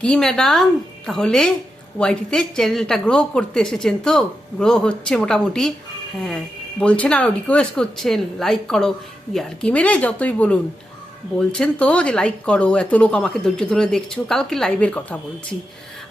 কি ম্যাডাম তাহলে ওয়াইটিতে চ্যানেলটা গ্রো করতে এসেছেন তো? গ্রো হচ্ছে মোটামুটি। হ্যাঁ বলছেন আরও রিকোয়েস্ট করছেন লাইক করো। ইয়ার কি মেরে? যতই বলুন। বলছেন তো যে লাইক করো, এত লোক আমাকে ধৈর্য ধরে দেখছ, কালকে লাইভের কথা বলছি।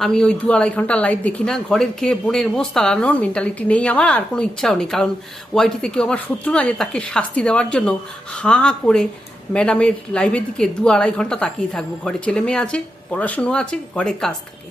আমি ওই দু আড়াই ঘণ্টা লাইভ দেখি না, ঘরের খেয়ে বোনের মোষ তাড়ানোর মেন্টালিটি নেই আমার, আর কোনো ইচ্ছাও নেই। কারণ ওয়াইটিতে কেউ আমার শত্রু না যে তাকে শাস্তি দেওয়ার জন্য হাঁ হাঁ করে ম্যাডামের লাইভের দিকে দু আড়াই ঘণ্টা তাকিয়ে থাকব। ঘরে ছেলে মেয়ে আছে পড়াশুনো আছে, ঘরে কাজ থাকে।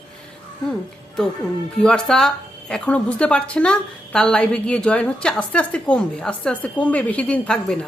হুম, তো ভিউয়ার্সরা এখনও বুঝতে পারছে না, তার লাইভে গিয়ে জয়েন হচ্ছে, আস্তে আস্তে কমবে, আস্তে আস্তে কমবে, বেশি দিন থাকবে না।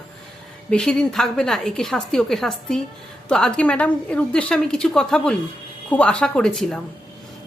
বেশি দিন থাকবে না, একে শাস্তি, ওকে শাস্তি। তো আজকে ম্যাডাম এর উদ্দেশ্যে আমি কিছু কথা বলি। খুব আশা করেছিলাম।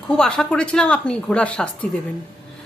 খুব আশা করেছিলাম আপনি ঘোড়ার শাস্তি দেবেন।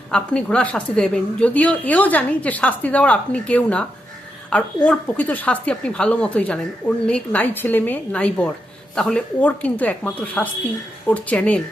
আপনি ঘোড়ার শাস্তি দেবেন। যদিও এও জানি যে শাস্তি দেওয়ার আপনি কেউ না। আর ওর প্রকৃত শাস্তি আপনি ভালো মতোই জানেন। ওর নেই নাই ছেলে মেয়ে, নাই বর। তাহলে ওর কিন্তু একমাত্র শাস্তি ওর চ্যানেল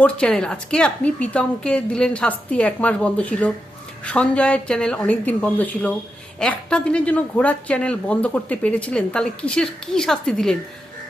ওর চ্যানেল আজকে আপনি প্রীতমকে দিলেন শাস্তি, এক মাস বন্ধ ছিল। সঞ্জয়ের চ্যানেল অনেক দিন বন্ধ ছিল। একটা দিনের জন্য ঘোড়ার চ্যানেল বন্ধ করতে পেরেছিলেন, তাহলে কিসের কি শাস্তি দিলেন?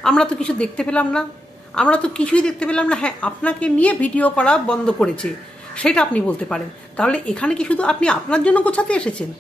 আমরা তো কিছু দেখতে পেলাম না। আমরা তো কিছুই দেখতে পেলাম না। হ্যাঁ আপনাকে নিয়ে ভিডিও করা বন্ধ করেছে। সেটা আপনি বলতে পারেন। তাহলে এখানে কি শুধু আপনি আপনার জন্য গোছাতে এসেছেন?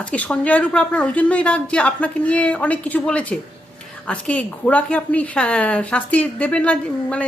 আজকে সঞ্জয়ের উপর আপনার ওই জন্যই রাগ যে আপনাকে নিয়ে অনেক কিছু বলেছে। আজকে ঘোড়াকে আপনি শাস্তি দেবেন না মানে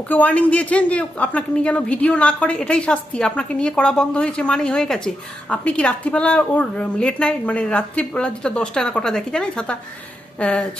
ওকে ওয়ার্নিং দিয়েছেন যে আপনাকে নিয়ে যেন ভিডিও না করে, এটাই শাস্তি। আপনাকে নিয়ে করা বন্ধ হয়েছে, মানেই হয়ে গেছে। আপনি কি রাত্রিবেলা ওর লেট নাইট মানে রাত্রিবেলা যেটা দশটা না কটা দেখে, জানেন ছাতা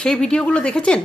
সেই ভিডিওগুলো দেখেছেন?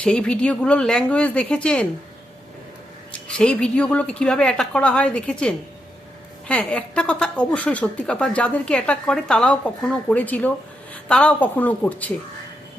সেই ভিডিওগুলোর ল্যাঙ্গুয়েজ দেখেছেন? সেই ভিডিওগুলোকে কীভাবে অ্যাটাক করা হয় দেখেছেন? হ্যাঁ একটা কথা অবশ্যই সত্যি কথা, যাদেরকে অ্যাটাক করে তারাও কখনো করেছিল, তারাও কখনো করছে।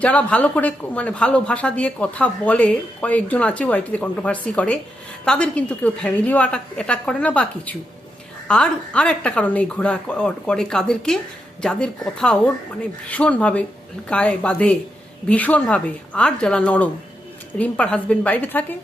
যারা ভালো করে মানে ভালো ভাষা দিয়ে কথা বলে, কয়েকজন আছে ওয়াইটিতে কন্ট্রোভার্সি করে, তাদের কিন্তু কেউ ফ্যামিলিও অ্যাটাক অ্যাটাক করে না বা কিছু। আর আর একটা কারণে এই ঘোড়া করে কাদেরকে, যাদের কথা ওর মানে ভীষণভাবে গায়ে বাঁধে, ভীষণভাবে। আর যারা নরম, রিম্পার হাজব্যান্ড বাইরে থাকে,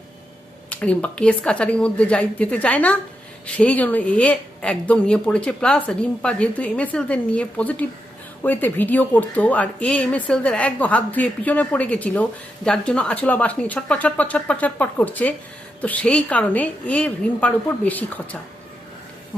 রিম্পা কেস কাচারির মধ্যে যাই, যেতে চায় না, সেই জন্য এ একদম নিয়ে পড়েছে। প্লাস রিম্পা যেহেতু এমএসএলদের নিয়ে পজিটিভ ওয়েতে ভিডিও করতো, আর এ এম এস এলদের একদম হাত ধুয়ে পিছনে পড়ে গেছিল, যার জন্য আছলা বাস নিয়ে ছটপট ছটপট ছটপট ছটপট করছে। তো সেই কারণে এ রিম্পার উপর বেশি খচা।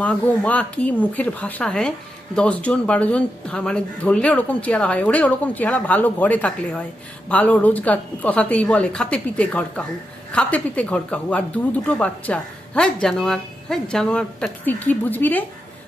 মা গো, মা, কি মুখের ভাষা হ্যাঁ? দশজন বারোজন মানে ধরলে ওরকম চেহারা হয়। ওরে ওরকম চেহারা ভালো ঘরে থাকলে হয়। ভালো রোজগার কথাতেই বলে, খাতে পিতে ঘর কাহু, খাতে পিতে ঘর কাহু, আর দু দুটো বাচ্চা হ্যাঁ জানোয়ার হ্যাঁ জানোয়ারটা, তুই কি বুঝবি রে?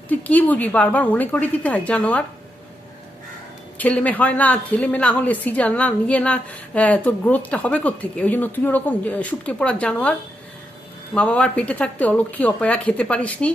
তুই কি বুঝবি? বারবার মনে করে দিতে হয়, জানোয়ার ছেলে মেয়ে হয় না, ছেলে মেয়ে না হলে সিজার না নিয়ে না তোর গ্রোথটা হবে থেকে ওই জন্য তুই ওরকম শুটকে পড়ার জানোয়ার। মা বাবার পেটে থাকতে অলক্ষী অপয়া খেতে পারিসনি।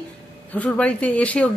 শ্বশুর বাড়িতে এসেও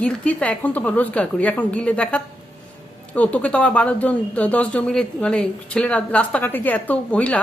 গিলতি, তা এখন তো রোজগার করি। এখন গিলে দেখাত ও তোকে তো আবার বারো জন দশজন মিলে মানে ছেলেরা রাস্তাঘাটে যে এত মহিলা,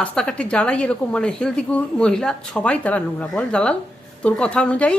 রাস্তাঘাটে যারাই এরকম মানে হেলদি মহিলা, সবাই তারা নোংরা বল, দালাল। তোর কথা অনুযায়ী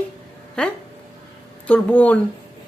হ্যাঁ? তোর বোন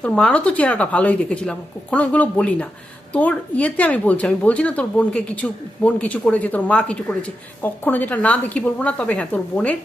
তোর মারও তো চেহারাটা ভালোই দেখেছিলাম, কখনো এগুলো বলি না। তোর ইয়েতে আমি বলছি আমি বলছি না তোর বোনকে কিছু, বোন কিছু করেছে, তোর মা কিছু করেছে, কখনো যেটা না দেখি বলব না, তবে হ্যাঁ তোর বোনের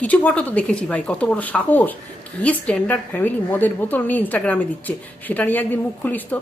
কিছু ফটো তো দেখেছি ভাই, কত বড় সাহস। কি স্ট্যান্ডার্ড ফ্যামিলি মদের বোতল নিয়ে ইনস্টাগ্রামে দিচ্ছে, সেটা নিয়ে একদিন মুখ খুলিস তো।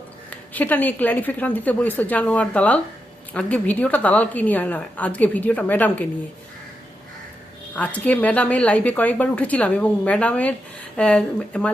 সেটা নিয়ে ক্ল্যারিফিকেশন দিতে বলিস তো, জানো আর দালাল, আজকে ভিডিওটা দালালকে নিয়ে নয় আজকে ভিডিওটা ম্যাডামকে নিয়ে। আজকে ম্যাডামের লাইভে কয়েকবার উঠেছিলাম এবং ম্যাডামের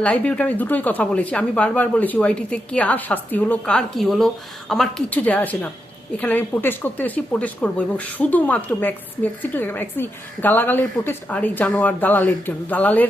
লাইভে উঠে আমি দুটোই কথা বলেছি। আমি বারবার বলেছি, ওয়াইটিতে কে আর শাস্তি হলো? কার কি হলো? আমার কিচ্ছু যায় আসে না। এখানে আমি প্রোটেস্ট করতে এসেছি প্রোটেস্ট করব এবং শুধুমাত্র ম্যাক্স, ম্যাক্সি টু ম্যাক্সি গালাগালের প্রোটেস্ট আর এই জানোয়ার দালালের জন্য, দালালের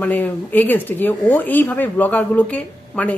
মানে এগেনস্টে যে ও এইভাবে ব্লগারগুলোকে মানে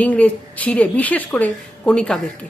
নিংড়ে ছিঁড়ে, বিশেষ করে কণিকাদেরকে।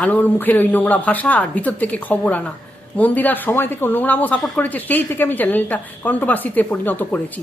আর ওর মুখের ওই নোংরা ভাষা আর ভিতর থেকে খবর আনা। মন্দিরার সময় থেকে নোংরামও সাপোর্ট করেছে, সেই থেকে আমি চ্যানেলটা কন্ট্রোভার্সিতে পরিণত করেছি।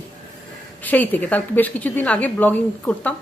সেই থেকে। তার বেশ কিছুদিন আগে ব্লগিং করতাম।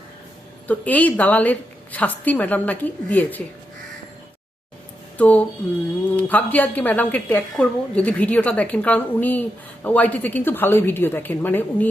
তো এই দালালের শাস্তি ম্যাডাম নাকি দিয়েছে। তো ভাবছি আজকে ম্যাডামকে ট্যাগ করব, যদি ভিডিওটা দেখেন। কারণ উনি ওয়াইটিতে কিন্তু ভালোই ভিডিও দেখেন। মানে উনি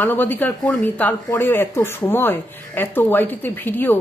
মানবাধিকার কর্মী, তারপরেও এত সময়, এত ওয়াইটিতে ভিডিও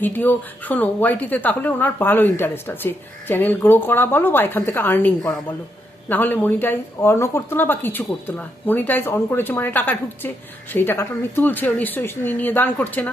ভিডিও, শোনো ওয়াইটিতে তাহলে ওনার ভালো ইন্টারেস্ট আছে। চ্যানেল গ্রো করা বলো বা এখান থেকে আর্নিং করা বলো। না হলে মনিটাইজ অনও করতো না বা কিছু করতো না। মনিটাইজ অন করেছে মানে টাকা ঢুকছে, সেই টাকাটা উনি তুলছে নিশ্চয়ই নিয়ে দান করছে না।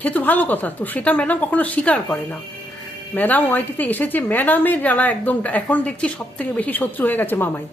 সে তো ভালো কথা, তো সেটা ম্যাডাম কখনো স্বীকার করে না। ম্যাডাম ওয়াইটিতে এসেছে ম্যাডামের যারা একদম, এখন দেখছি সব থেকে বেশি শত্রু হয়ে গেছে মামাই।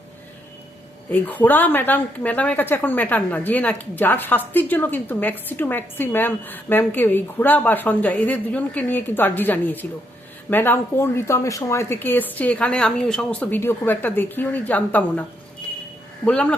এই ঘোড়া ম্যাডাম, ম্যাডামের কাছে এখন ম্যাটার না, যে নাকি, যার শাস্তির জন্য কিন্তু ম্যাক্সি টু ম্যাক্সি ম্যাম, ম্যামকে এই ঘোড়া বা সঞ্জয়, এদের দুজনকে নিয়ে কিন্তু আর্জি জানিয়েছিল। ম্যাডাম কোন রিতমের সময় থেকে এসছে, এখানে আমি ওই সমস্ত ভিডিও খুব একটা দেখিও নি, জানতামও না। বললাম, না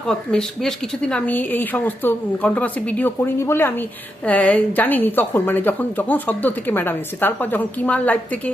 বেশ কিছুদিন আমি এই সমস্ত কন্ট্রোভার্সি ভিডিও করিনি বলে আমি জানিনি তখন মানে যখন যখন সদ্য থেকে ম্যাডাম এসে তারপর যখন কিমার লাইভ থেকে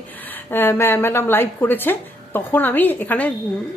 ম্যাডাম লাইভ করেছে তখন আমি এখানে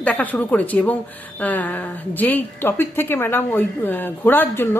দেখা শুরু করেছি এবং যেই টপিক থেকে ম্যাডাম ওই ঘোড়ার জন্য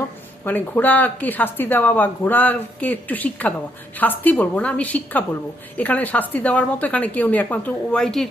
মানে ঘোড়াকে শাস্তি দেওয়া বা ঘোড়াকে একটু শিক্ষা দেওয়া, শাস্তি বলব না, আমি শিক্ষা বলব। এখানে শাস্তি দেওয়ার মতো এখানে কেউ নেই, একমাত্র ওয়াইটির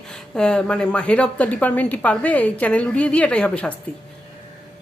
মানে হেড অফ দ্য ডিপার্টমেন্টই পারবে, এই চ্যানেল উড়িয়ে দিয়ে এটাই হবে শাস্তি।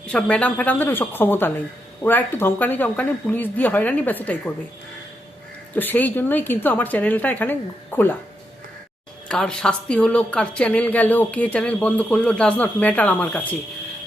এসব ম্যাডাম ফ্যাডামদের ওইসব ক্ষমতা নেই। ওরা একটু ধমকানি চমকানি পুলিশ দিয়ে হয়রানি, ব্যাস এটাই করবে। তো সেই জন্যই কিন্তু আমার চ্যানেলটা এখানে খোলা। কার শাস্তি হলো, কার চ্যানেল গেল, কে চ্যানেল বন্ধ করল ডাজ নট ম্যাটার আমার কাছে।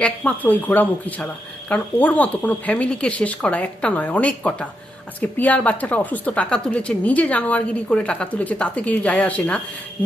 একমাত্র ওই ঘোড়ামুখী ছাড়া। কারণ ওর মতো কোনো ফ্যামিলিকে শেষ করা একটা নয়, অনেক কটা। আজকে পিয়ার বাচ্চাটা অসুস্থ, টাকা তুলেছে, নিজে জানোয়ারগিরি করে টাকা তুলেছে, তাতে কিছু যায় আসে না।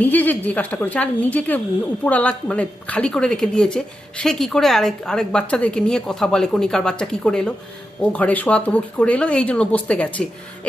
নিজে যে যে কাজটা করেছে, আর নিজেকে উপরালা মানে খালি করে রেখে দিয়েছে, সে কি করে আরেক আরেক বাচ্চাদেরকে নিয়ে কথা বলে, কণিকার বাচ্চা কি করে এলো? ও ঘরে শোয়া তবু কী করে এলো? এই জন্য বসতে গেছে।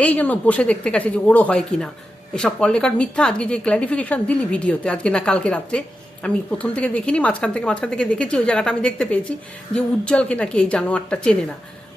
এই জন্য বসে দেখতে গেছে যে ওরও হয় কিনা। এসব কল রেকর্ড মিথ্যা। আজকে যে ক্ল্যারিফিকেশন দিলি ভিডিওতে, আজকে না কালকে রাত্রে। আমি প্রথম থেকে দেখিনি, মাঝখান থেকে মাঝখান থেকে দেখেছি, ওই জায়গাটা আমি দেখতে পেয়েছি যে উজ্জ্বলকে নাকি এই জানোয়ারটা চেনে না।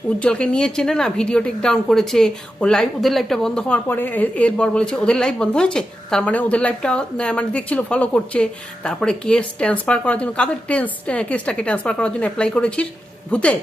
উজ্জ্বলকে নিয়ে চেনে না ভিডিও টেক ডাউন করেছে, ও লাইভ ওদের লাইভটা বন্ধ হওয়ার পরে এরপর বলেছে, ওদের লাইভ বন্ধ হয়েছে? তার মানে ওদের লাইভটা মানে দেখছিল ফলো করছে। তারপরে কেস ট্রান্সফার করার জন্য, কাদের টেন্স কেসটাকে ট্রান্সফার করার জন্য অ্যাপ্লাই করেছিস? ভূতে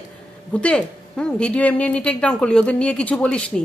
ভূতে? হুম ভিডিও এমনি এমনি টেক ডাউন করলি, ওদের নিয়ে কিছু বলিসনি।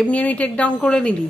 এমনি এমনি টেক ডাউন করে নিলি।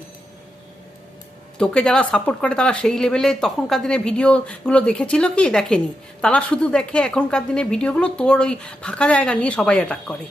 তোকে যারা সাপোর্ট করে তারা সেই লেভেলে তখনকার দিনে ভিডিওগুলো দেখেছিল কি? দেখেনি। তারা শুধু দেখে এখনকার দিনে ভিডিওগুলো তোর ওই ফাঁকা জায়গা নিয়ে সবাই অ্যাটাক করে।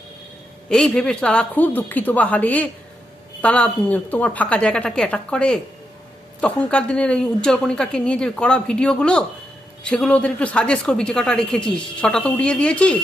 এই ভেবে তারা খুব দুঃখিত বা হারে তারা তোমার ফাঁকা জায়গাটাকে অ্যাটাক করে। তখনকার দিনের এই উজ্জ্বল কণিকাকে নিয়ে যে করা ভিডিওগুলো, সেগুলো ওদের একটু সাজেস্ট করবি যে কটা রেখেছিস? ছটা তো উড়িয়ে দিয়েছিস।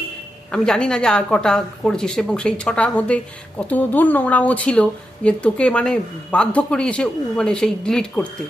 আমি জানি না যে আর কটা করেছিস এবং সেই ছটার মধ্যে কত দূর নোংরামও ছিল যে তোকে মানে বাধ্য করিয়েছে মানে সেই ডিলিট করতে।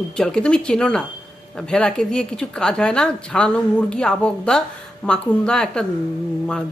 উজ্জ্বলকে তুমি চেনো না। ভেড়াকে দিয়ে কিছু কাজ হয় না। ঝাড়ানো মুরগি আবকদা মাকুন্দা, একটা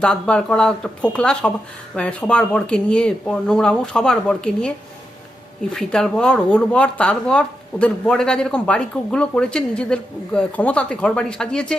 দাঁত বার করা, একটা ফোকলা, সব সবার বরকে নিয়ে নোংরামো সবার বরকে নিয়ে, এই ফিতার বর, ওর বর, তার বর, ওদের বরেরা যেরকম বাড়িগুলো করেছে, নিজেদের ক্ষমতাতে ঘর বাড়ি সাজিয়েছে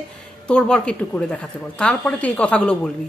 তোর বরকে একটু করে দেখাতে বল। তারপরে তুই এই কথাগুলো বলবি।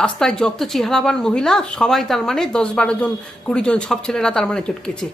রাস্তায় যত চেহারাবান মহিলা, সবাই তার মানে দশ বারো জন, কুড়ি জন সব ছেলেরা তার মানে চটকেছে।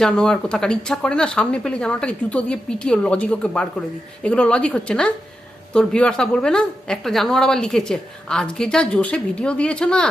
জানোয়ার কোথাকার ইচ্ছা করে না, সামনে পেলে জানোয়ারটাকে জুতো দিয়ে পিটিয়ে লজিক ওকে বার করে দিই। এগুলো লজিক হচ্ছে না? তোর ভিউয়ার্সরা বলবে না? একটা জানোয়ার আবার লিখেছে, আজকে যা জোশে ভিডিও দিয়েছে না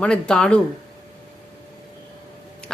মানে দারুণ।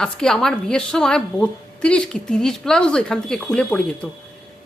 আজকে আমার বিয়ের সময় বত্রিশ কি তিরিশ ব্লাউজ এখান থেকে খুলে পড়ে যেত।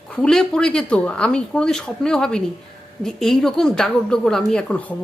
খুলে পড়ে যেত, আমি কোনোদিন স্বপ্নেও ভাবিনি যে এই রকম ডাগর ডগর আমি এখন হব।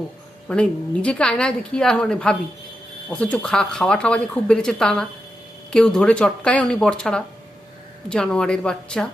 মানে নিজেকে আয়নায় দেখি আর মানে ভাবি। অথচ খাওয়া টাওয়া যে খুব বেড়েছে তা না। কেউ ধরে চটকায় উনি বর ছাড়া। জানোয়ারের বাচ্চা,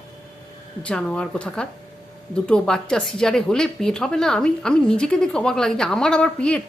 জানোয়ার কোথাকার? দুটো বাচ্চা সিজারে হলে পেট হবে না? আমি আমি নিজেকে দেখে অবাক লাগে যে আমার আবার পেট।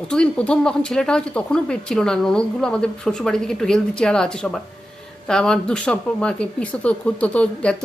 কতদিন প্রথম যখন ছেলেটা হয়েছে তখনও পেট ছিল না। ননদগুলো আমাদের শ্বশুরবাড়ি থেকে একটু হেলদি চেহারা আছে সবার। তা আমার দুঃসম্পর্কে পিসে তো খুঁত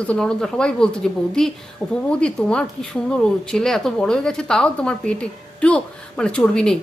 তো ননদরা সবাই বলতো যে, বৌদি, অপু বৌদি, তোমার কি সুন্দর ছেলে এত বড় হয়ে গেছে, তাও তোমার পেট একটু মানে চর্বি নেই।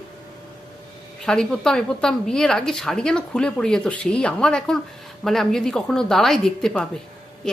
শাড়ি পরতাম, এ পরতাম, বিয়ের আগে শাড়ি যেন খুলে পড়ে যেত, সেই আমার এখন মানে আমি যদি কখনো দাঁড়াই দেখতে পাবে।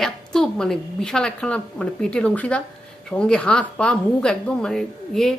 এত মানে বিশাল একখানা মানে পেটের অংশীদার, সঙ্গে হাত, পা, মুখ একদম মানে ইয়ে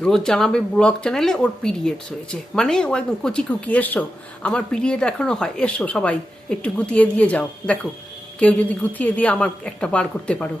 রোজ জানাবে ব্লগ চ্যানেলে, ওর পিরিয়ডস হয়েছে। মানে ও একদম কচি কুকি, এসো। আমার পিরিয়ড এখনও হয়, এসো সবাই, একটু গুতিয়ে দিয়ে যাও। দেখো, কেউ যদি গুতিয়ে দিয়ে আমার একটা বার করতে পারো।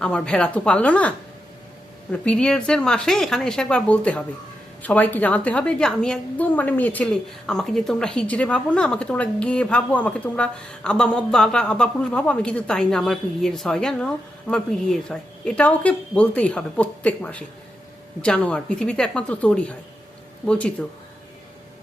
আমার ভেড়া তো পারল না। মানে পিরিয়ডসের মাসে এখানে এসে একবার বলতে হবে। সবাইকে জানাতে হবে যে, আমি একদম মানে মেয়ে ছেলে, আমাকে যে তোমরা হিজড়ে ভাবো না, আমাকে তোমরা গিয়ে ভাবো, আমাকে তোমরা আবা মদ্দা আদা আবা পুরুষ ভাবো, আমি কিন্তু তাই না, আমার পিরিয়ডস হয়, জানো? আমার পিরিয়ডস হয়। এটা ওকে বলতেই হবে প্রত্যেক মাসে। জানোয়ার, পৃথিবীতে একমাত্র তোরই হয়। বলছি তো,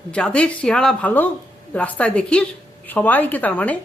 যাদের চেহারা ভালো, রাস্তায় দেখিস, সবাইকে তার মানে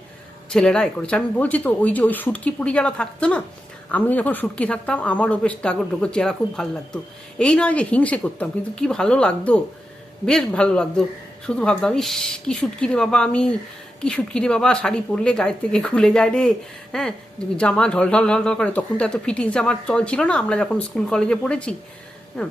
ছেলেরা এ করেছে। আমি বলছি তো, ওই যে ওই সুটকি পুরি যারা থাকতো না, আমি যখন সুটকি থাকতাম, আমারও বেশ ডাগর ডোগর চেহারা খুব ভালো লাগতো। এই নয় যে হিংসে করতাম, কিন্তু কি ভালো লাগতো, বেশ ভালো লাগতো। শুধু ভাবতাম, ইস, কি সুটকি রে বাবা, আমি কি সুটকি রে বাবা, শাড়ি পরলে গায়ের থেকে খুলে যায় রে হ্যাঁ? জামা ঢল ঢল ঢল ঢল করে, তখন তো এত ফিটিংস আমার চল ছিল না, আমরা যখন স্কুল কলেজে পড়েছি হ্যাঁ?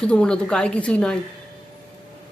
শুধু হতো গায়ে কিছুই নাই।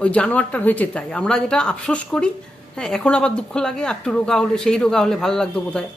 ওই জানোয়ারটার হয়েছে তাই। আমরা যেটা আফসোস করি হ্যাঁ এখন আবার দুঃখ লাগে, একটু রোগা হলে, সেই রোগা হলে ভালো লাগতো বোধ হয়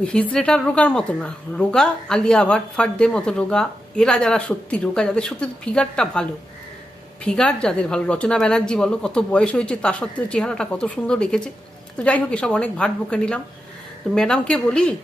ওই হিজড়েটার রোগার মতো না। রোগা, আলিয়া ভাট, ফাটদের মতো রোগা। এরা যারা সত্যি রোগা, যাদের সত্যি ফিগারটা ভালো। ফিগার যাদের ভালো, রচনা ব্যানার্জি বলো, কত বয়স হয়েছে, তা সত্ত্বেও চেহারাটা কত সুন্দর রেখেছে। তো যাই হোক, এসব অনেক ভাট বুকে নিলাম। তো ম্যাডামকে বলি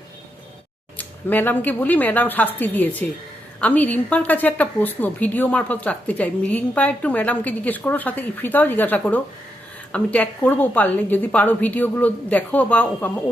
ম্যাডামকে বলি, ম্যাডাম শাস্তি দিয়েছে। আমি রিম্পার কাছে একটা প্রশ্ন, ভিডিও মারফত রাখতে চাই। রিম্পা, একটু ম্যাডামকে জিজ্ঞেস করো, সাথে ইফিতাও জিজ্ঞাসা করো। আমি ট্যাগ করব পারলে, যদি পারো ভিডিওগুলো দেখো বা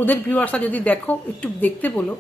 ওদের ভিউয়ার্সরা যদি দেখো, একটু দেখতে বলো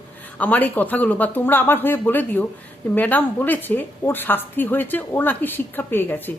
আমার এই কথাগুলো। বা তোমরা আমার হয়ে বলে দিও যে, ম্যাডাম বলেছে, ওর শাস্তি হয়েছে, ও নাকি শিক্ষা পেয়ে গেছে।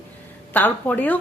তারপরেও,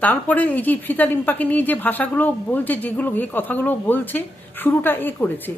তারপরে এই যে ফিতা রিম্পাকে নিয়ে যে ভাষাগুলো বলছে, যেগুলো এই কথাগুলো বলছে, শুরুটা এ করেছে।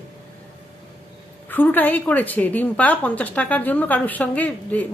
শুরুটা এই করেছে রিম্পা পঞ্চাশ টাকার জন্য কারোর সঙ্গে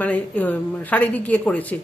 মানে শারীরিক ইয়ে করেছে।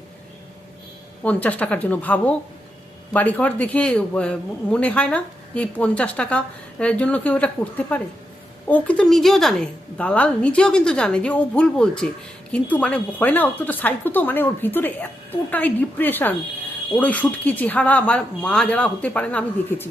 পঞ্চাশ টাকার জন্য ভাবো। বাড়িঘর দেখে মনে হয় না যে পঞ্চাশ টাকা জন্য কেউ এটা করতে পারে। ও কিন্তু নিজেও জানে, দালাল নিজেও কিন্তু জানে যে ও ভুল বলছে। কিন্তু মানে হয় না, অতটা সাইকো তো মানে ওর ভিতরে এতটাই ডিপ্রেশন ওর ওই সুটকি চেহারা আমার মা যারা হতে পারে না, আমি দেখেছি।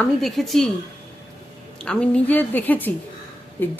আমি দেখেছি, আমি নিজে দেখেছি।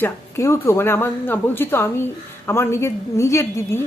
যে, কেউ কেউ মানে আমার, না, বলছি তো আমি, আমার নিজের নিজের দিদি,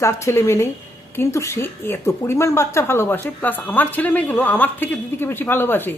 যার ছেলে মেয়ে নেই, কিন্তু সে এত পরিমাণ বাচ্চা ভালোবাসে প্লাস আমার ছেলে মেয়েগুলো আমার থেকে দিদিকে বেশি ভালোবাসে।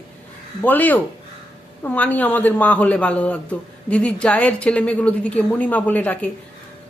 বলেও, মানি আমাদের মা হলে ভালো লাগতো। দিদির জায়ের ছেলে মেয়েগুলো দিদিকে মণিমা বলে ডাকে।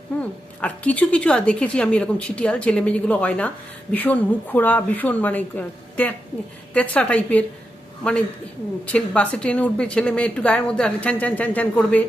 হুম, আর কিছু কিছু, আর দেখেছি আমি এরকম ছিটিয়াল, ছেলে মেয়ে যেগুলো হয় না। ভীষণ মুখোরা ভীষণ মানে তেতসা টাইপের মানে ছেলে, বাসে ট্রেনে উঠবে, ছেলে মেয়ে একটু গায়ের মধ্যে আসলে ছ্যান ছ্যান ছ্যান ছ্যান করবে।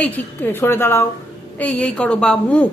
এই ঠিক সরে দাঁড়াও। এই এই করো বা মুখ।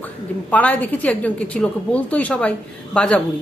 পাড়ায় দেখেছি একজনকে ছিল, ওকে বলতোই সবাই বাজা বুড়ি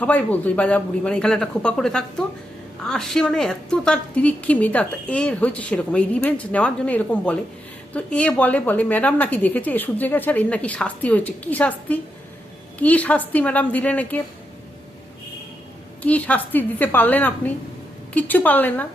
সবাই বলতো বাজা বুড়ি মানে এখানে একটা খোপা করে থাকতো। আর সে মানে এত তার তিরিক্ষি মেধা এর হয়েছে সেরকম। এই রিভেঞ্জ নেওয়ার জন্য এরকম বলে। তো এ বলে বলে, ম্যাডাম নাকি দেখেছে, এ সূর্যে গেছে, আর এর নাকি শাস্তি হয়েছে। কি শাস্তি? কি শাস্তি ম্যাডাম দিলেন একে? কি শাস্তি দিতে পারলেন আপনি? কিচ্ছু পারলেন না।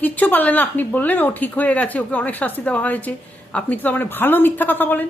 কিচ্ছু পারলেন না, আপনি বললেন ও ঠিক হয়ে গেছে, ওকে অনেক শাস্তি দেওয়া হয়েছে। আপনি তো মানে ভালো মিথ্যা কথা বলেন।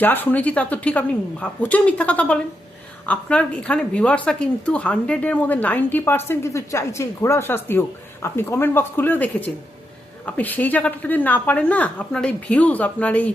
যা শুনেছি তা তো ঠিক, আপনি প্রচুর মিথ্যা কথা বলেন। আপনার এখানে ভিউয়ার্সরা কিন্তু হান্ড্রেডের মধ্যে নাইনটি পার্সেন্ট কিন্তু চাইছে ঘোড়ার শাস্তি হোক। আপনি কমেন্ট বক্স খুলেও দেখেছেন। আপনি সেই জায়গাটা যদি না পারেন না, আপনার এই ভিউজ আপনার এই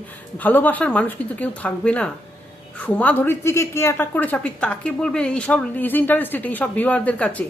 ভালোবাসার মানুষ কিন্তু কেউ থাকবে না। সোমা ধরিত্রীকে কে অ্যাটাক করেছে? আপনি তাকে বলবেন এইসব ইজ ইন্টারেস্টেড এইসব ভিউয়ারদের কাছে।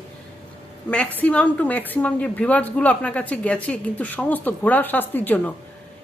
ম্যাক্সিমাম টু ম্যাক্সিমাম যে ভিউয়ার্সগুলো আপনার কাছে গেছে, কিন্তু সমস্ত ঘোড়ার শাস্তির জন্য।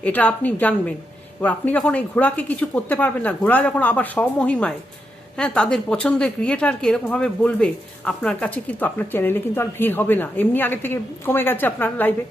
এটা আপনি জানবেন। এবার আপনি যখন এই ঘোড়াকে কিছু করতে পারবেন না, ঘোড়া যখন আবার স্বমহিমায় হ্যাঁ তাদের পছন্দের ক্রিয়েটারকে এরকমভাবে বলবে, আপনার কাছে কিন্তু, আপনার চ্যানেলে কিন্তু আর ভিড় হবে না। এমনি আগে থেকে কমে গেছে আপনার লাইভে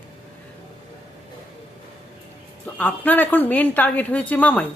তো আপনার এখন মেন টার্গেট হয়েছে মামাই।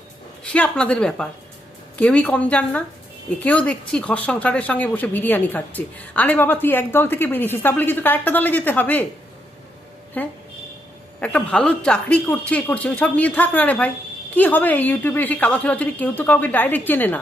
সে আপনাদের ব্যাপার। কেউই কম যান না। একেও দেখছি ঘর সংসারের সঙ্গে বসে বিরিয়ানি খাচ্ছে। আরে বাবা, তুই এক দল থেকে বেরিয়েছিস, তাহলে কিন্তু আরেকটা দলে যেতে হবে? হ্যাঁ? একটা ভালো চাকরি করছে, এ করছে, ওইসব নিয়ে থাক না রে ভাই। কি হবে ইউটিউবে এসে কাদা ছোড়াছড়ি, কেউ তো কাউকে ডাইরেক্ট চেনে না।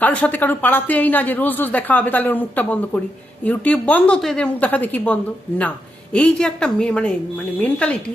কারোর সাথে কারোর পাড়াতে এই না যে রোজ রোজ দেখা হবে, তাহলে ওর মুখটা বন্ধ করি। ইউটিউব বন্ধ তো, এদের মুখ দেখা দেখি বন্ধ? না। এই যে একটা মানে মানে মেন্টালিটি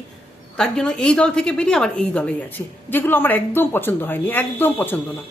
তার জন্য এই দল থেকে বেরিয়ে আবার এই দলেই আছে, যেগুলো আমার একদম পছন্দ হয়নি, একদম পছন্দ না।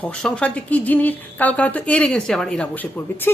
ঘর সংসার যে কী জিনিস, কালকে হয়তো এর এগেনস্টে আবার এরা বসে পড়বে। ছি!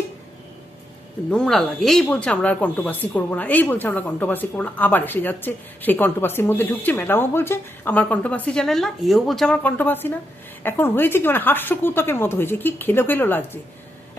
নোংরা লাগে। এই বলছে আমরা আর কন্ট্রোভার্সি করব না। এই বলছে আমরা কন্ট্রোভার্সি করব না। আবার এসে যাচ্ছে। সেই কন্ট্রোভার্সির মধ্যে ঢুকছে। ম্যাডামও বলছে, আমার কন্ট্রোভার্সি চ্যানেল না। এও বলছে, আমার কন্ট্রোভার্সি না। এখন হয়েছে কি? মানে হাস্যকৌতকের মতো হয়েছে। কি খেলো খেলো লাগছে।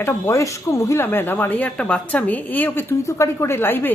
একটা বয়স্ক মহিলা ম্যাডাম আর এই একটা বাচ্চা মেয়ে, এ ওকে তুই তোকারি করে লাইভে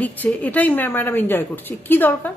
লিখছে। এটাই ম্যাডাম এনজয় করছে। কি দরকার?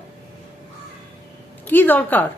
কি দরকার?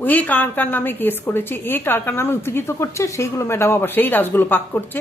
ও এ কার কার নামে কেস করেছে? এ কার কার নামে উত্তেজিত করছে? সেইগুলো ম্যাডাম আবার সেই রাজগুলো পাক করছে।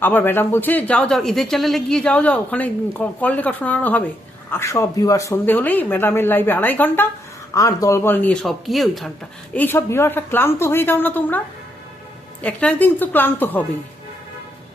আবার ম্যাডাম বলছে, যাও যাও, ঈদের চ্যানেলে গিয়ে যাও যাও, ওখানে কল রেকর্ড শোনানো হবে। আর সব ভিউয়ার সন্ধে হলেই ম্যাডামের লাইভে আড়াই ঘণ্টা আর দলবল নিয়ে সব গিয়ে ওইখানটা। এই সব ভিউয়ারটা ক্লান্ত হয়ে যাও না তোমরা? একটা একদিন তো ক্লান্ত হবেই।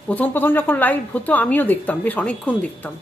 প্রথম প্রথম যখন লাইভ হতো, আমিও দেখতাম, বেশ অনেকক্ষণ দেখতাম।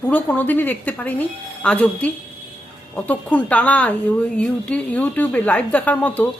পুরো কোনোদিনই দেখতে পারিনি আজ অবধি। অতক্ষণ টানা ইউ- ইউটিউবে লাইভ দেখার মতো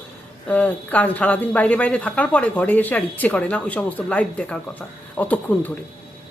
কাজ সারাদিন বাইরে বাইরে থাকার পরে ঘরে এসে আর ইচ্ছে করে না ওই সমস্ত লাইভ দেখার কথা, অতক্ষণ ধরে।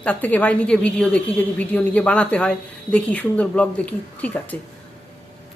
তার থেকে ভাই নিজে ভিডিও দেখি, যদি ভিডিও নিজে বানাতে হয়, দেখি সুন্দর ব্লগ দেখি, ঠিক আছে।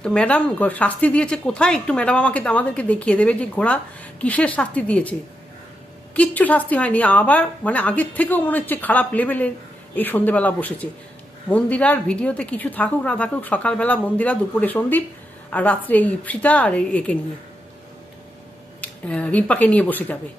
তো ম্যাডাম শাস্তি দিয়েছে কোথায়? একটু ম্যাডাম আমাকে, আমাদেরকে দেখিয়ে দেবে যে ঘোড়া কিসের শাস্তি দিয়েছে। কিচ্ছু শাস্তি হয়নি, আবার মানে আগের থেকেও মনে হচ্ছে খারাপ লেভেলের এই সন্ধেবেলা বসেছে। মন্দিরার ভিডিওতে কিছু থাকুক, না থাকুক, সকালবেলা মন্দিরা, দুপুরে সন্দীপ, আর রাত্রে এই ইপসিতা আর একে নিয়ে। রিম্পাকে নিয়ে বসে যাবে।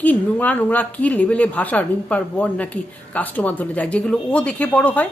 কি নোংরা নোংরা, কি লেভেলে ভাষা রিম্পার বর নাকি কাস্টমার ধরে যায়, যেগুলো ও দেখে বড় হয়,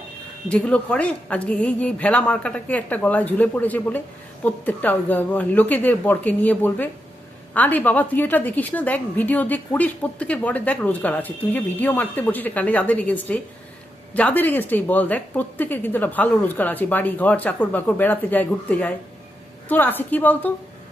যেগুলো করে, আজকে এই যে ভেলা মার্কাটাকে একটা গলায় ঝুলে পড়েছে বলে প্রত্যেকটা লোকেদের বরকে নিয়ে বলবে, আরে বাবা, তুই এটা দেখিস না? দেখ ভিডিও যে করিস, প্রত্যেকের বরের দেখ রোজগার আছে। তুই যে ভিডিও মারতে বসিস এখানে যাদের এগেনস্টে যাদের এগেনস্টে এই বল দেখ, প্রত্যেকের কিন্তু একটা ভালো রোজগার আছে। বাড়ি, ঘর চাকর বাকর বেড়াতে যায়, ঘুরতে যায়। তোর আছে কি বলতো?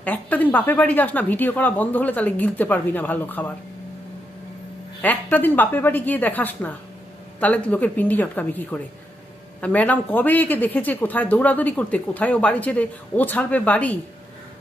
একটা দিন বাপের বাড়ি যাস না, ভিডিও করা বন্ধ হলে তাহলে গিলতে পারবি না ভালো খাবার। একটা দিন বাপের বাড়ি গিয়ে দেখাস না, তাহলে তুই লোকের পিন্ডি চটকাবি কি করে? ম্যাডাম কবে একে দেখেছে, কোথায় দৌড়াদৌড়ি করতে, কোথায় ও বাড়ি ছেড়ে, ও ছাড়বে বাড়ি?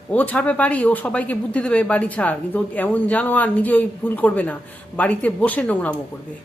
ও ছাড়বে বাড়ি, ও সবাইকে বুদ্ধি দেবে বাড়ি ছাড়, কিন্তু এমন জানো আর নিজে ওই ভুল করবে না, বাড়িতে বসে নোংরামো করবে।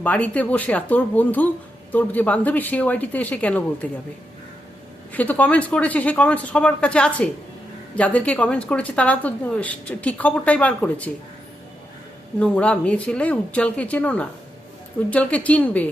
বাড়িতে বসে, আর তোর বন্ধু, তোর যে বান্ধবী, সে ওয়াইটিতে এসে কেন বলতে যাবে? সে তো কমেন্টস করেছে সেই কমেন্টস সবার কাছে আছে। যাদেরকে কমেন্টস করেছে, তারা তো ঠিক খবরটাই বার করেছে। নোংরা মেয়ে ছেলে উজ্জ্বলকে চেনো না। উজ্জ্বলকে চিনবে।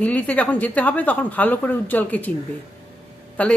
দিল্লিতে যখন যেতে হবে, তখন ভালো করে উজ্জ্বলকে চিনবে। তাহলে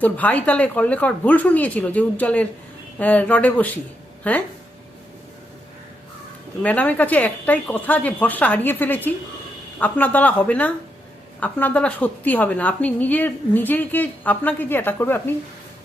তোর ভাই তাহলে করলে কর ভুল শুনিয়েছিল যে উজ্জ্বলের রডে বসি হ্যাঁ? ম্যাডামের কাছে একটাই কথা যে ভরসা হারিয়ে ফেলেছি, আপনার দ্বারা হবে না, আপনার দ্বারা সত্যি হবে না। আপনি নিজের, নিজেকে, আপনাকে যে অ্যাটাক করবে, আপনি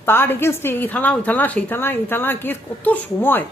তার এগেনস্টে এই থানা, ওই থানা, সেই থানা, এই থানা কেস কত সময়?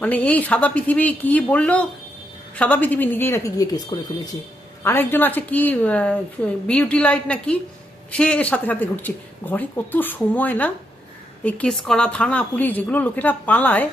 মানে এই সাদা পৃথিবী কি বলল? সাদা পৃথিবী নিজেই নাকি গিয়ে কেস করে ফেলেছে। আরেকজন আছে কি বিউটি লাইট নাকি সে এর সাথে সাথে ঘুরছে। ঘরে কত সময় না? এই কেস করা, থানা, পুলিশ যেগুলো লোকেরা পালায়,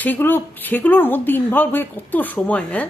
সেগুলো, সেগুলোর মধ্যে ইনভলভ হয়ে কত সময় হ্যাঁ?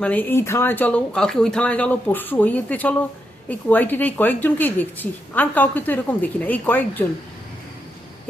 মানে এই থানায় চলো, কালকে ওই থানায় চলো, পরশু ওই এতে চলো এই ওয়াইটির এই কয়েকজনকেই দেখছি। আর কাউকে তো এরকম দেখি না। এই কয়েকজন।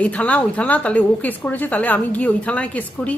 এই থানা, ওই থানা, তাহলে ও কেস করেছে, তাহলে আমি গিয়ে ওই থানায় কেস করি।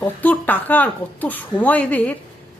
কত টাকা আর কত সময় এদের,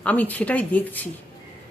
আমি সেটাই দেখছি।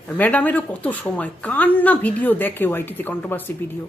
আর ম্যাডামেরও কত সময়। কার না ভিডিও দেখে ওয়াইটিতে কন্ট্রোভার্সি ভিডিও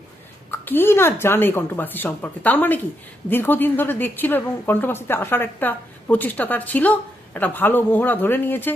কি না জানে কন্ট্রোভার্সি সম্পর্কে? তার মানে কি? দীর্ঘদিন ধরে দেখছিল এবং কন্ট্রোভার্সিতে আসার একটা প্রচেষ্টা তার ছিল, একটা ভালো মোহরা ধরে নিয়েছে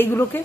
এইগুলোকে।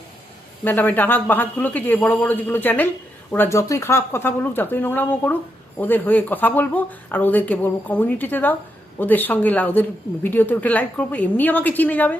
ম্যাডামের ডানহাত বাহাতগুলোকে যে বড় বড় যেগুলো চ্যানেল, ওরা যতই খারাপ কথা বলুক, যতই নোংরামো করুক, ওদের হয়ে কথা বলব আর ওদেরকে বলব কমিউনিটিতে দাও। ওদের সঙ্গে ওদের ভিডিওতে উঠে লাইভ করব, এমনি আমাকে চিনে যাবে।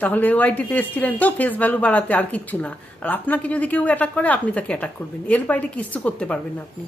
তাহলে ওয়াইটিতে এসেছিলেন তো ফেস ভ্যালু বাড়াতে আর কিচ্ছু না। আর আপনাকে যদি কেউ অ্যাটাক করে, আপনি তাকে অ্যাটাক করবেন। এর বাইরে কিচ্ছু করতে পারবেন না আপনি।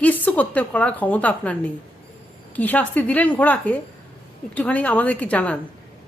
কিচ্ছু করতে করার ক্ষমতা আপনার নেই। কী শাস্তি দিলেন ঘোড়াকে, একটুখানি আমাদেরকে জানান।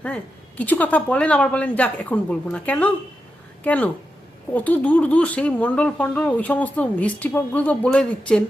হ্যাঁ কিছু কথা বলেন, আবার বলেন, যাক, এখন বলব না। কেন? কেন? কত দূর দূর সেই মণ্ডল ফণ্ডল ওই সমস্ত হিস্ট্রিপগুলো তো বলে দিচ্ছেন,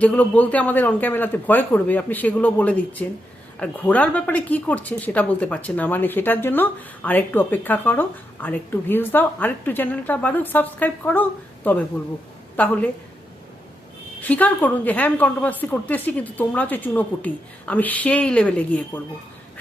যেগুলো বলতে আমাদের অন ক্যামেরাতে ভয় করবে, আপনি সেগুলো বলে দিচ্ছেন। আর ঘোড়ার ব্যাপারে কি করছে সেটা বলতে পারছেন না মানে সেটার জন্য আরেকটু অপেক্ষা করো, আরেকটু ভিউজ দাও, আরেকটু চ্যানেলটা বাড়ুক সাবস্ক্রাইব করো, তবে বলব। তাহলে স্বীকার করুন যে হ্যাঁ আমি কন্ট্রোভার্সি করতে এসেছি, কিন্তু তোমরা হচ্ছে চুনোপুটি। আমি সেই লেভেলে গিয়ে করব।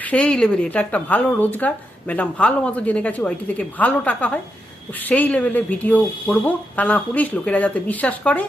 সেই লেভেলে এটা একটা ভালো রোজগার। ম্যাডাম ভালো মতো জেনে গেছে ওয়াইটি থেকে ভালো টাকা হয়। তো সেই লেভেলে ভিডিও করব। থানা পুলিশ লোকেরা যাতে বিশ্বাস করে,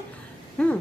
হুম,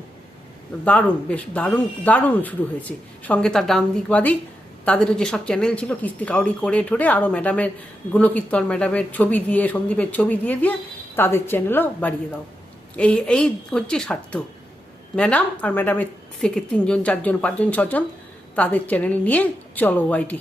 দারুণ, বেশ দারুণ দারুণ শুরু হয়েছে। সঙ্গে তার ডান দিক বাদিক তাদেরও যেসব চ্যানেল ছিল, কিস্তি কাউরি করে ঠোরে আরও ম্যাডামের গুণকীর্তন ম্যাডামের ছবি দিয়ে, সন্দীপের ছবি দিয়ে দিয়ে তাদের চ্যানেলও বাড়িয়ে দাও। এই এই হচ্ছে স্বার্থ। ম্যাডাম আর ম্যাডামের থেকে তিনজন, চারজন, পাঁচজন, ছজন তাদের চ্যানেল নিয়ে চলো ওয়াইটি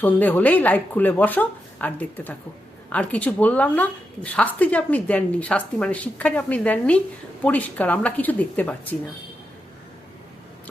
সন্ধে হলেই লাইভ খুলে বসো আর দেখতে থাকো। আর কিছু বললাম না, কিন্তু শাস্তি যে আপনি দেননি, শাস্তি মানে শিক্ষা যে আপনি দেননি, পরিষ্কার, আমরা কিছু দেখতে পাচ্ছি না।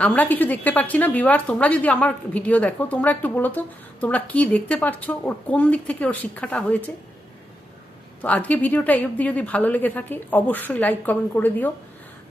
আমরা কিছু দেখতে পাচ্ছি না। বিবার তোমরা যদি আমার ভিডিও দেখো, তোমরা একটু বলো তো, তোমরা কি দেখতে পাচ্ছ ওর কোন দিক থেকে ওর শিক্ষাটা হয়েছে? তো আজকে ভিডিওটা এই অবধি যদি ভালো লেগে থাকে, অবশ্যই লাইক, কমেন্ট করে দিও।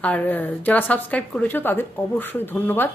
আর যারা সাবস্ক্রাইব করেছ, তাদের অবশ্যই ধন্যবাদ।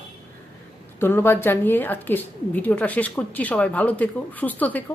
ধন্যবাদ জানিয়ে আজকে ভিডিওটা শেষ করছি। সবাই ভালো থেকো, সুস্থ থেকো,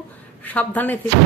সাবধানে থেকো।